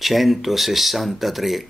163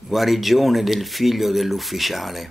Guarigione del figlio dell'ufficiale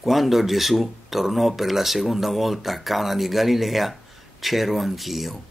Quando Gesù tornò per la seconda volta a Cana di Galilea, c'ero anch'io.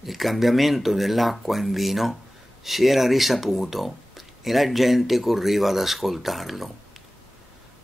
Il cambiamento dell'acqua in vino si era risaputo e la gente correva ad ascoltarlo.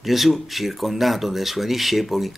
Gesù, circondato dai suoi discepoli,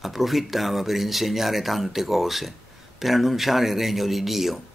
approfittava per insegnare tante cose, per annunciare il regno di Dio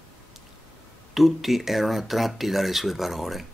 tutti erano attratti dalle sue parole.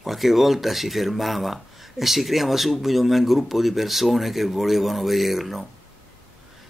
Qualche volta si fermava e si creava subito un bel gruppo di persone che volevano vederlo.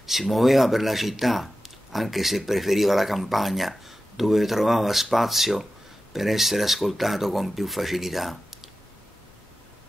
Si muoveva per la città, anche se preferiva la campagna, dove trovava spazio per essere ascoltato con più facilità.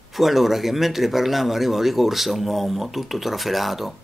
Fu allora che mentre parlava arrivò di corsa un uomo, tutto trafelato,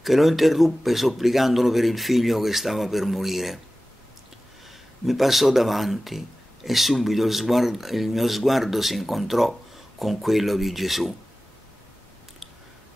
che lo interruppe supplicandolo per il figlio che stava per morire mi passò davanti e subito il, sguardo, il mio sguardo si incontrò con quello di Gesù.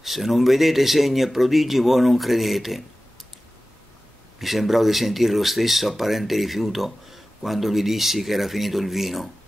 Se non vedete segni e prodigi voi non credete. Mi sembrò di sentire lo stesso apparente rifiuto quando gli dissi che era finito il vino.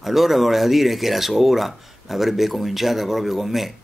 Allora voleva dire che la sua ora l'avrebbe cominciata proprio con me.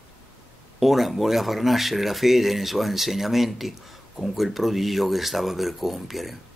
Ora voleva far nascere la fede nei suoi insegnamenti con quel prodigio che stava per compiere.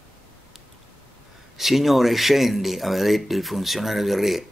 Signore, scendi, aveva detto il funzionario del re.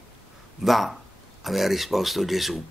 Va, aveva risposto Gesù.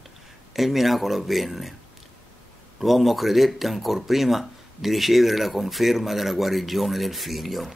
E il miracolo avvenne. L'uomo credette ancor prima di ricevere la conferma della guarigione del figlio.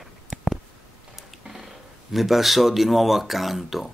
Mi passò di nuovo accanto,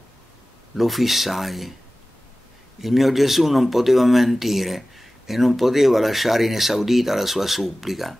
lo fissai. Il mio Gesù non poteva mentire e non poteva lasciare inesaudita la sua supplica.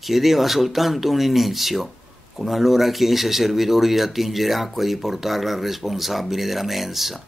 Chiedeva soltanto un inizio come allora chiese ai servitori di attingere acqua e di portarla al responsabile della mensa.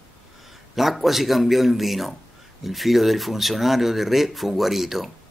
L'acqua si cambiò in vino, il figlio del funzionario del re fu guarito.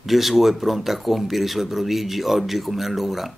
Gesù è pronto a compiere i suoi prodigi oggi come allora,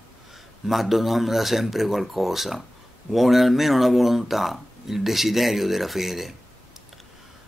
ma domanda sempre qualcosa, vuole almeno la volontà, il desiderio della fede.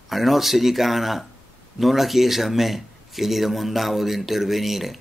Alle nozze di Cana non la chiese a me che gli domandavo di intervenire,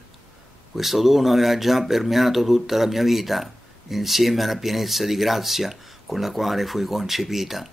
questo dono aveva già permeato tutta la mia vita, insieme alla pienezza di grazia con la quale fui concepita.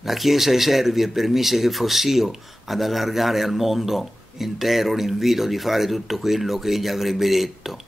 La Chiesa ai servi e permise che fossi io ad allargare al mondo intero l'invito di fare tutto quello che egli avrebbe detto.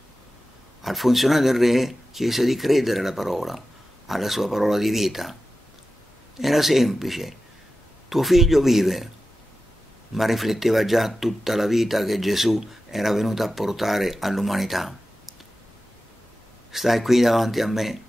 Al funzionario del re chiese di credere alla parola, alla sua parola di vita. Era semplice. Tuo figlio vive, ma rifletteva già tutta la vita che Gesù era venuto a portare all'umanità. Stai qui davanti a me,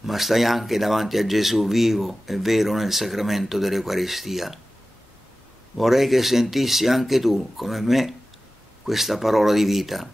ma stai anche davanti a Gesù vivo e vero nel sacramento dell'Eucaristia. Vorrei che sentissi anche tu, come me, questa parola di vita.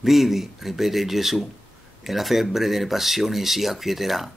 Vivi, ripete Gesù, e la febbre delle passioni si acquieterà.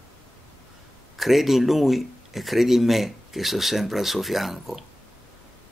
Credi in Lui e credi in me, che sto sempre al suo fianco.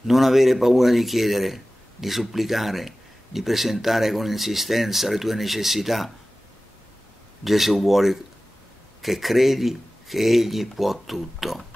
Non avere paura di chiedere, di supplicare, di presentare con insistenza le tue necessità. Gesù vuole che credi che Egli può tutto.